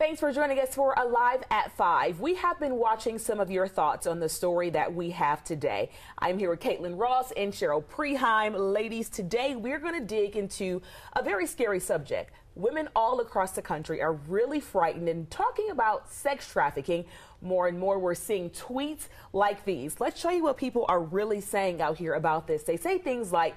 Thanks for joining us for Alive at 5. We have been watching some of your thoughts on the story that we have today. I'm here with Caitlin Ross and Cheryl Preheim. Ladies, today we're going to dig into a very scary subject. Women all across the country are really frightened and talking about sex trafficking. More and more, we're seeing tweets like these. Let's show you what people are really saying out here about this. They say things like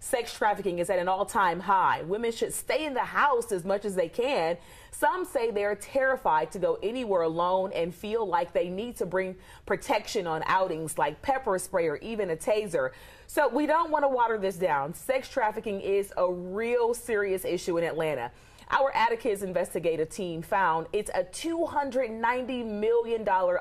sex trafficking is at an all time high. Women should stay in the house as much as they can. Some say they're terrified to go anywhere alone and feel like they need to bring protection on outings like pepper spray or even a taser. So we don't want to water this down. Sex trafficking is a real serious issue in Atlanta. Our Atticus investigative team found it's a $290 million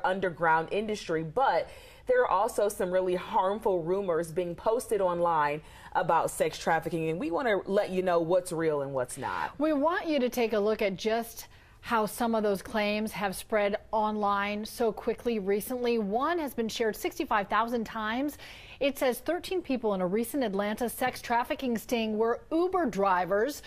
underground industry, but there are also some really harmful rumors being posted online about sex trafficking, and we want to let you know what's real and what's not. We want you to take a look at just how some of those claims have spread online so quickly recently. One has been shared 65,000 times. It says 13 people in a recent Atlanta sex trafficking sting were Uber drivers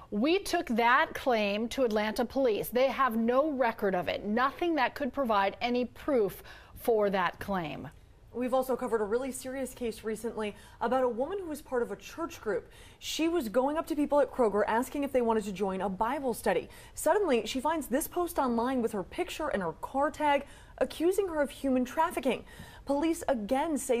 we took that claim to Atlanta police. They have no record of it, nothing that could provide any proof for that claim. We've also covered a really serious case recently about a woman who was part of a church group. She was going up to people at Kroger asking if they wanted to join a Bible study. Suddenly, she finds this post online with her picture and her car tag accusing her of human trafficking. Police again say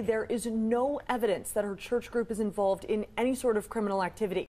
there is no evidence that her church group is involved in any sort of criminal activity.